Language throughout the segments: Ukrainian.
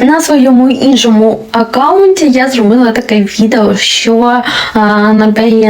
На своєму іншому аккаунті я зробила таке відео, що а,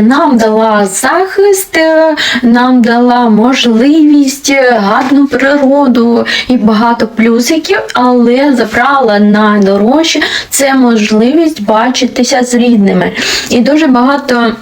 нам дала захист, е, нам дала можливість, е, гарну природу і багато плюсиків, але забрала найдорожче це можливість бачитися з рідними. І дуже багато.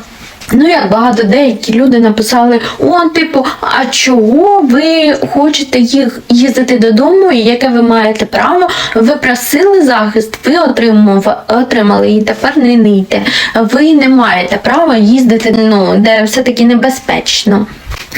Ну, як багато деякі люди написали: о, типу, а чого ви хочете їх їздити додому, і яке ви маєте право? Ви просили захист, ви отримали і тепер не нийте. Ви не маєте права їздити, ну, де все-таки небезпечно.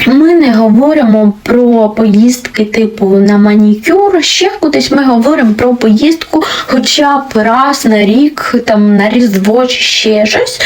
Ми не говоримо про поїздки типу на манікюр, ще кудись ми говоримо про поїздку хоча б раз на рік, там на Різдво чи ще щось.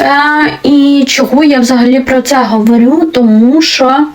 Е, і чого я взагалі про це говорю? Тому що.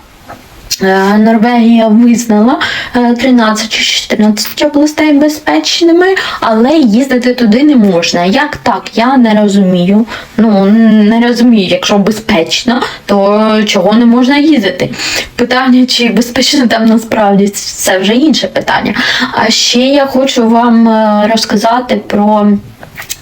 Е, Норвегія визнала е, 13 чи 14 областей безпечними, але їздити туди не можна. Як так? Я не розумію. Ну не розумію, якщо безпечно, то чого не можна їздити? Питання, чи безпечно там насправді це вже інше питання. А ще я хочу вам е, розказати про.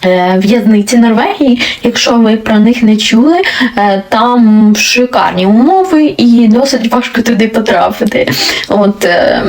Е, В'язниці Норвегії, якщо ви про них не чули, е, там шикарні умови і досить важко туди потрапити. От, е,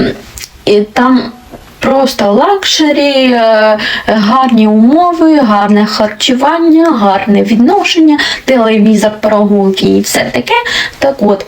і там просто лакшері, гарні умови, гарне харчування, гарне відношення, телевізор, прогулки і все таке. Так от.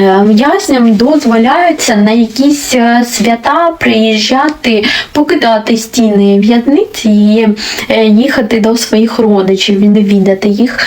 Е, В'язням дозволяється на якісь е, свята приїжджати, покидати стіни в'язниці і е, їхати до своїх родичів, відвідати їх,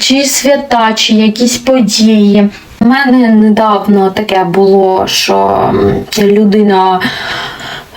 чи свята, чи якісь події. У мене недавно таке було, що людина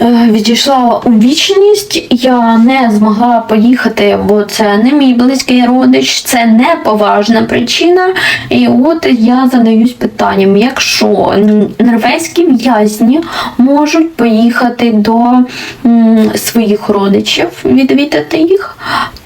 відійшла у вічність. Я не змогла поїхати, бо це не мій близький родич, це не поважна причина. І от я задаюсь питанням: якщо норвезькі в'язні можуть поїхати до своїх родичів, відвідати їх,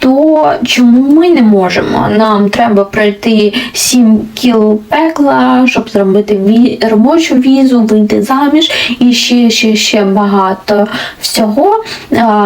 то чому ми не можемо? Нам треба пройти 7 кіл пекла, щоб зробити робочу візу, вийти заміж і ще, ще, ще багато всього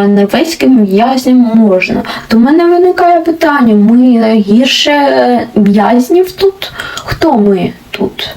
норвезьким в'язням можна. В мене виникає питання: ми гірше в'язнів тут? Хто ми тут?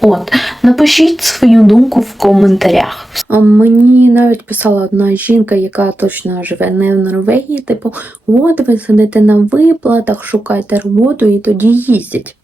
От, напишіть свою думку в коментарях. Мені навіть писала одна жінка, яка точно живе не в Норвегії, типу, от ви сидите на виплатах, шукайте роботу і тоді їздять.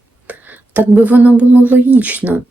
Так би воно було логічно.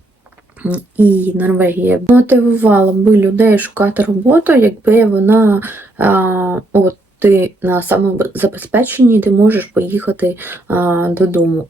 І Норвегія мотивувала би людей шукати роботу, якби вона а, от ти на самозабезпеченні ти можеш поїхати а, додому.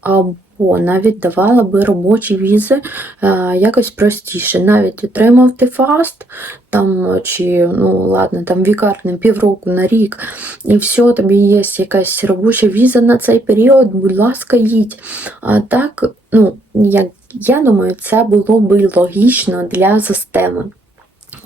Або навіть давала би робочі візи а, якось простіше. Навіть отримав ти фаст, там, чи, ну ладно, там вікар півроку, на рік, і все, тобі є якась робоча віза на цей період, будь ласка, їдь. А так, ну, як я думаю, це було би логічно для системи.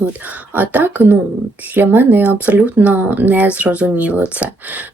От. А так, ну, для мене абсолютно не зрозуміло це.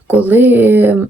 Коли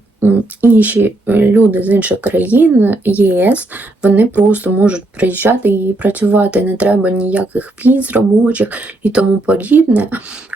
інші люди з інших країн ЄС, вони просто можуть приїжджати і працювати, не треба ніяких віз робочих і тому подібне.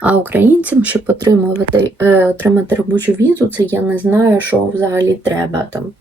А українцям, щоб отримувати, е, отримати робочу візу, це я не знаю, що взагалі треба там.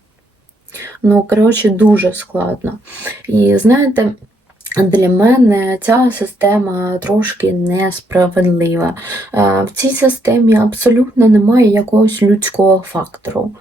Ну, коротше, дуже складно. І знаєте, для мене ця система трошки несправедлива. В цій системі абсолютно немає якогось людського фактору.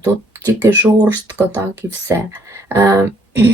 Тут тільки жорстко, так і все.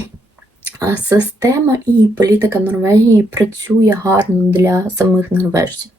Система і політика Норвегії працює гарно для самих норвежців.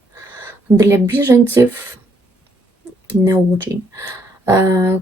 Для біженців не очень.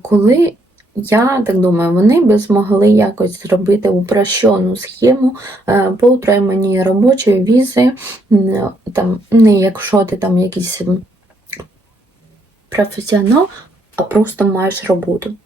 Коли я так думаю, вони би змогли якось зробити упрощену схему е, по утриманні робочої візи, там, не якщо ти там якийсь професіонал, а просто маєш роботу.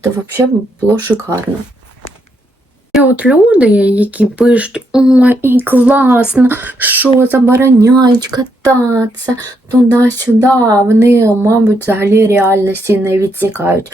То взагалі було шикарно. От люди, які пишуть, ой, і класно, що забороняють кататися туди-сюди, вони, мабуть, взагалі реальності не відсікають.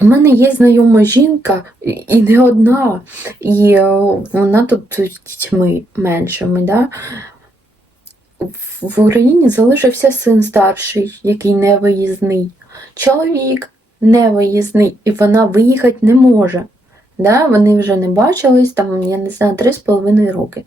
У мене є знайома жінка, і- не одна, і е, вона тут з дітьми меншими. Да? в Україні залишився син старший, який не виїзний. Чоловік не виїзний, і вона виїхати не може. Да? Вони вже не бачились, там, я не знаю, три з половиною роки.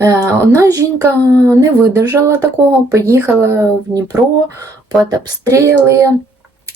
Е, Одна жінка не видержала такого, поїхала в Дніпро під обстріли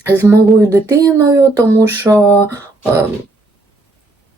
з малою дитиною, тому що е,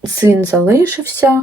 син залишився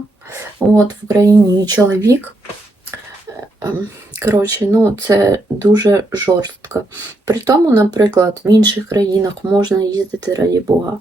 от, в Україні і чоловік. Е, Коротше, ну це дуже жорстко. При тому, наприклад, в інших країнах можна їздити раді Бога.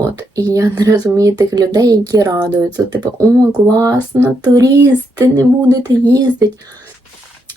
От, і я не розумію тих людей, які радуються. Типу, о, класно, туристи, не будете їздити.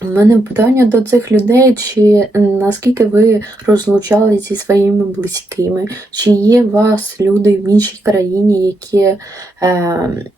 У мене питання до цих людей, чи наскільки ви розлучались зі своїми близькими, чи є у вас люди в іншій країні, які е,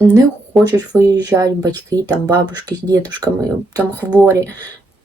не хочуть виїжджати, батьки, там, бабушки з дідушками, там хворі,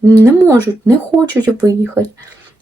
не можуть, не хочуть виїхати.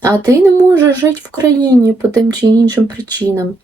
А ти не можеш жити в країні по тим чи іншим причинам.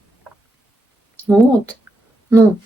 От. Ну.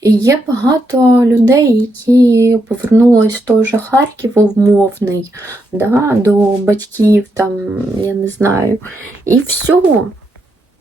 І є багато людей, які повернулись в той же Харків умовний, да, до батьків, там, я не знаю, і все.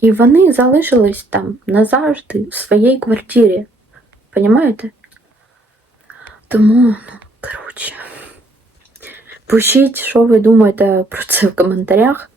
І вони залишились там назавжди в своїй квартирі. Понімаєте? Тому, ну, коротше. Пишіть, що ви думаєте про це в коментарях.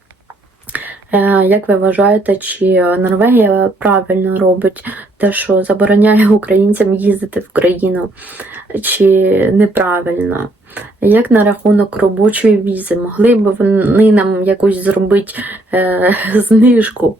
Е, Як ви вважаєте, чи Норвегія правильно робить те, що забороняє українцям їздити в країну, чи неправильно? Як на рахунок робочої візи? Могли б вони нам якусь зробити е, знижку?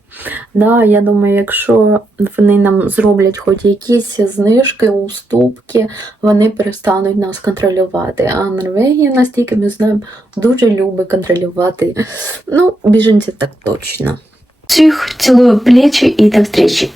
Да, я думаю, якщо вони нам зроблять хоч якісь знижки, уступки, вони перестануть нас контролювати. А Норвегія, настільки ми знаємо, дуже любить контролювати. Ну, біженців так точно. Всіх цілую плечі і до встречі.